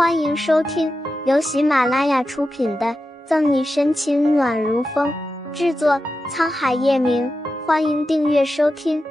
欢迎收听由喜马拉雅出品的《赠你深情暖如风》，制作沧海夜明。欢迎订阅收听。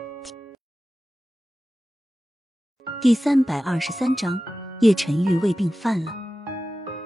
第三百二十三章，叶晨玉胃病犯了，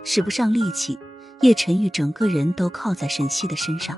使不上力气，叶晨玉整个人都靠在沈西的身上。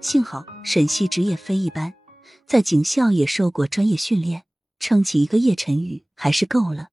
幸好沈西职业非一般，在警校也受过专业训练，撑起一个叶晨玉还是够了。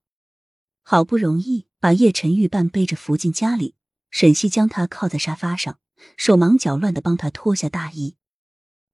好不容易把叶晨玉半背着扶进家里，沈西将他靠在沙发上，手忙脚乱的帮他脱下大衣。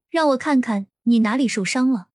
让我看看你哪里受伤了。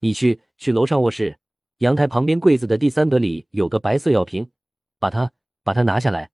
你去去楼上卧室，阳台旁边柜子的第三格里有个白色药瓶，把它把它拿下来。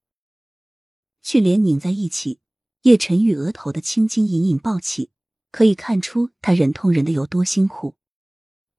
去脸拧在一起，叶晨玉额头的青筋隐隐暴起，可以看出他忍痛忍的有多辛苦。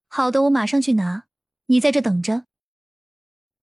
好的，我马上去拿，你在这等着。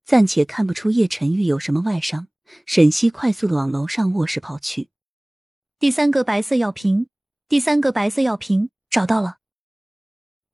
暂且看不出叶晨玉有什么外伤，沈西快速的往楼上卧室跑去。第三个白色药瓶，第三个白色药瓶找到了。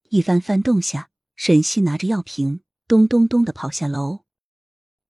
一番翻动下，沈西拿着药瓶，咚咚咚的跑下楼。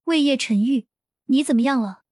喂，叶晨玉，你怎么样了？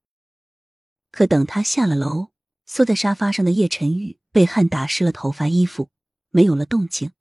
可等他下了楼，缩在沙发上的叶晨玉被汗打湿了头发、衣服，没有了动静。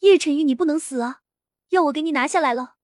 叶晨玉，你不能死啊！要我给你拿下来了。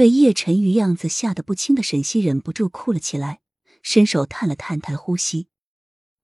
被叶晨玉样子吓得不轻的沈西忍不住哭了起来，伸手探了探他的呼吸，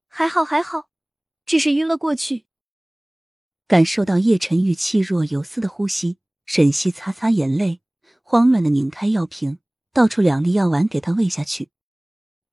还好还好，只是晕了过去。感受到叶晨玉气若游丝的呼吸，沈西擦擦眼泪，慌乱的拧开药瓶，倒出两粒药丸给他喂下去。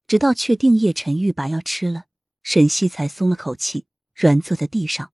直到确定叶晨玉把药吃了，沈西才松了口气，软坐在地上。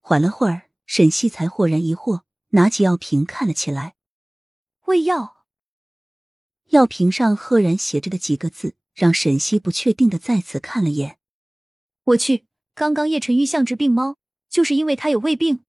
缓了会儿，沈西才豁然疑惑，拿起药瓶看了起来。喂药，药瓶上赫然写着的几个字，让沈西不确定的再次看了眼。我去，刚刚叶晨玉像只病猫，就是因为他有胃病。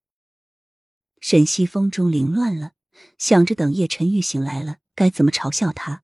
沈西风中凌乱了，想着等叶晨玉醒来了，该怎么嘲笑他。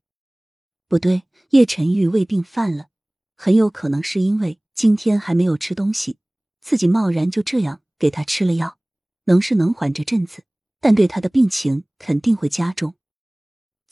不对，叶晨玉胃病犯了，很有可能是因为今天还没有吃东西，自己贸然就这样给他吃了药，能是能缓这阵子，但对他的病情肯定会加重。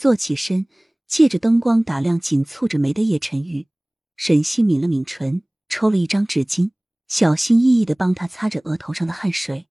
坐起身，借着灯光打量紧蹙着眉的叶晨玉，沈西抿了抿唇，抽了一张纸巾，小心翼翼的帮他擦着额头上的汗水。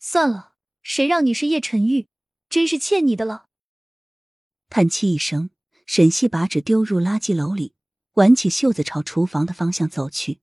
算了，谁让你是叶晨玉，真是欠你的了。叹气一声，沈西把纸丢入垃圾篓里，挽起袖子朝厨房的方向走去。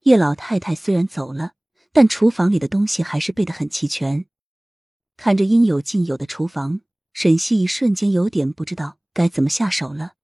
叶老太太虽然走了，但厨房里的东西还是备得很齐全。看着应有尽有的厨房。沈西一瞬间有点不知道该怎么下手了。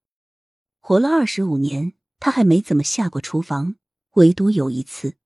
活了二十五年，他还没怎么下过厨房，唯独有一次，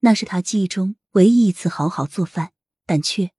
那是他记忆中唯一一次好好做饭，但却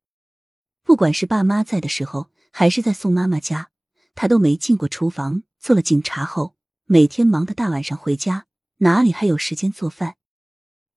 不管是爸妈在的时候，还是在宋妈妈家，他都没进过厨房。做了警察后，每天忙的大晚上回家，哪里还有时间做饭？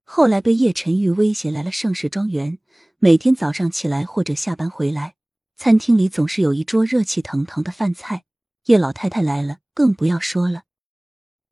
后来被叶晨玉威胁来了盛世庄园，每天早上起来或者下班回来。餐厅里总是有一桌热气腾腾的饭菜，叶老太太来了更不要说了。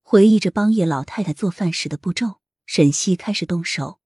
回忆着帮叶老太太做饭时的步骤，沈西开始动手。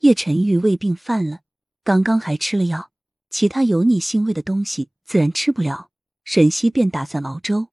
叶晨玉胃病犯了，刚刚还吃了药，其他油腻腥味的东西自然吃不了。沈西便打算熬粥，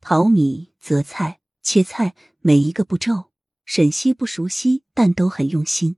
淘米、择菜、切菜，每一个步骤沈西不熟悉，但都很用心。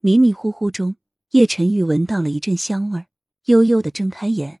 迷迷糊糊中，叶晨玉闻到了一阵香味儿。悠悠的睁开眼，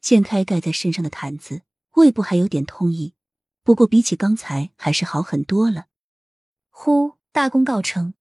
掀开盖在身上的毯子，胃部还有点痛意，不过比起刚才还是好很多了。呼，大功告成！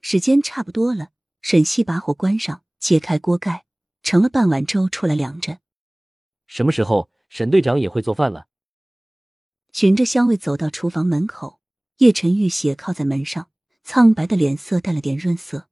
时间差不多了，沈西把火关上，揭开锅盖，盛了半碗粥出来凉着。什么时候沈队长也会做饭了？循着香味走到厨房门口，叶晨玉斜靠在门上，苍白的脸色带了点润色。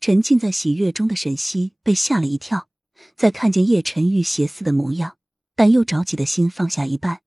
沉浸在喜悦中的沈西被吓了一跳，在看见叶晨玉邪肆的模样，但又着急的心放下一半。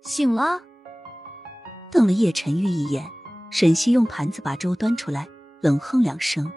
醒了，瞪了叶晨玉一眼，沈西用盘子把粥端出来，冷哼两声：“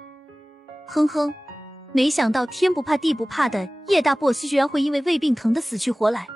哼哼，没想到天不怕地不怕的叶大 boss 居然会因为胃病疼得死去活来。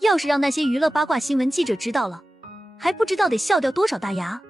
要是让那些娱乐八卦新闻记者知道了，还不知道得笑掉多少大牙。”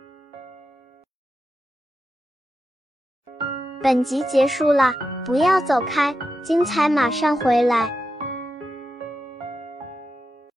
本集结束了，不要走开，精彩马上回来。